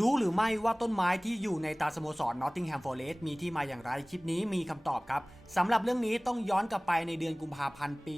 รู้หรือไม่ว่าต้นไม้ที่อยู่ในตาสโมสรนอตติงแฮมฟอเรสมีที่มาอย่างไร คลิปนี้มีคำตอบครับสำหรับเรื่องนี้ต้องย้อนกลับไปในเดือนกุมภาพันธ์ปี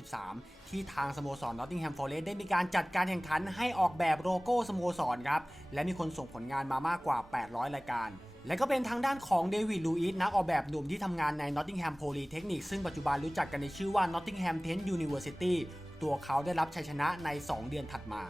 1973 ที่ทางสโมสรนอตติงแฮมฟอเรสได้มีการจัดการแข่งขันให้ออกแบบโลโก้สโมสรครับ และมีคนส่งผลงานมามากกว่า 800 รายการและก็เป็นทางด้านของเดวิด ลูอิสนักออกแบบหนุ่มที่ทำงานใน Nottingham Polytechnic ซึ่งปัจจุบันรู้จักกันในชื่อว่า Nottingham Trent University ตัวเขาได้รับชัยชนะใน 2 เดือนถัดมา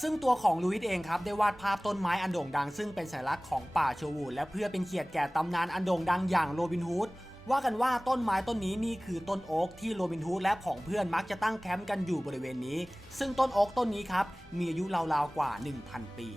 ซึ่งตัวของลูอิสเองครับได้วาดภาพต้นไม้อันโด่งดัง ซึ่งเป็นสัญลักษณ์ของป่าโชวูดและเพื่อเป็นเกียรติแก่ตำนานอันโด่งดังอย่างโรบินฮูดว่ากันว่าต้นไม้ต้นนี้นี่คือต้นโอ๊กที่โรบินฮูดและผองเพื่อนมักจะตั้งแคมป์กันอยู่บริเวณนี้ ซึ่งต้นโอ๊กต้นนี้ครับมีอายุราวๆกว่า 1,000 ปี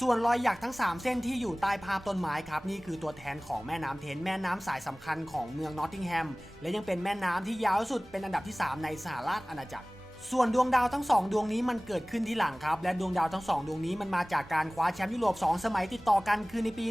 ส่วนรอยหยักทั้ง 3 เส้นที่อยู่ใต้ภาพต้นไม้ครับนี่คือตัวแทนของแม่น้ำเทนแม่น้ำสายสำคัญของเมืองนอตติงแฮมและยังเป็นแม่น้ำที่ยาวสุดเป็นอันดับที่ 3 ในสหราชอาณาจักร ส่วนดวงดาวทั้ง 2 ดวงนี้มันเกิดขึ้นที่หลังครับ และดวงดาวทั้ง 2 ดวงนี้มันมาจากการคว้าแชมป์ยุโรป 2 สมัยติดต่อกันคือในปี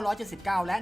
1979 และ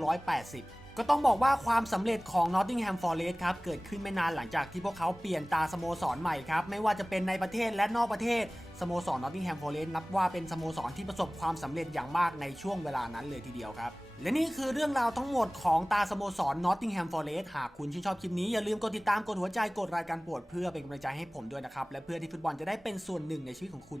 1980 ก็ต้องบอกว่าความสำเร็จของ Nottingham Forest ครับ เกิดขึ้นไม่นานหลังจากที่พวกเขาเปลี่ยนตาสโมสรใหม่ครับ ไม่ว่าจะเป็นในประเทศและนอกประเทศสโมสร Nottingham Forest นับว่าเป็นสโมสรที่ประสบความสำเร็จอย่างมากในช่วงเวลานั้นเลยทีเดียวครับ และนี่คือเรื่องราวทั้งหมดของตาสโมสรนอตติงแฮมฟอร์เรสหากคุณชื่นชอบคลิปนี้อย่าลืมกดติดตามกดหัวใจกดรายการโปรดเพื่อเป็นกำลังใจให้ผมด้วยนะครับ และเพื่อที่ฟุตบอลจะได้เป็นส่วนหนึ่งในชีวิตของคุณ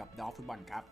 กับดอฟฟุตบอลครับ